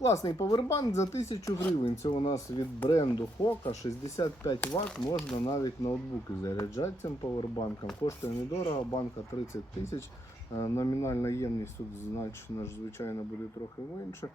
Класний павербанк за 1000 гривень. Це у нас від бренду Hoka 65 Вт. Можна навіть ноутбуки заряджати цим павербанком. Коштує недорого, банка 30 тисяч. Е, Номінальна ємність тут значно ж, звичайно буде трохи менше.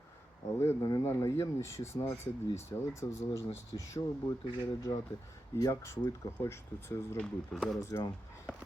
Але номінальна ємність 16200. Але це в залежності, що ви будете заряджати і як швидко хочете це зробити. Зараз я вам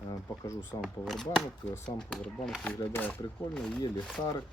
е, покажу сам повербанк. Е, Сам повербанк виглядає прикольно, є ліхтарик.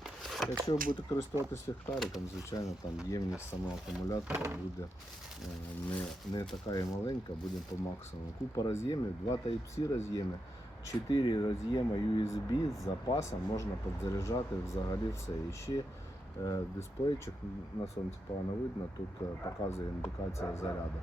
Якщо ви будете користуватися ліхтариком, звичайно, там ємність самого акумулятора буде е, не, не така і маленька, буде по максимуму. Купа роз'ємів, два Type-C роз'єми, 4 роз'єми USB з запасом, можна підзаряджати взагалі все. І ще дисплейчик на сонці погано видно, тут е, показує індикація заряду.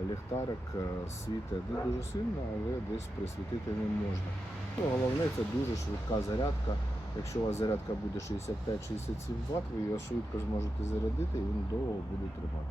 Е, Ліхтарик е, світить не дуже сильно, але десь присвітити не можна. Ну, головне це дуже швидка зарядка. Якщо у вас зарядка буде 65-67 Вт, ви його швидко зможете зарядити і він довго буде тримати.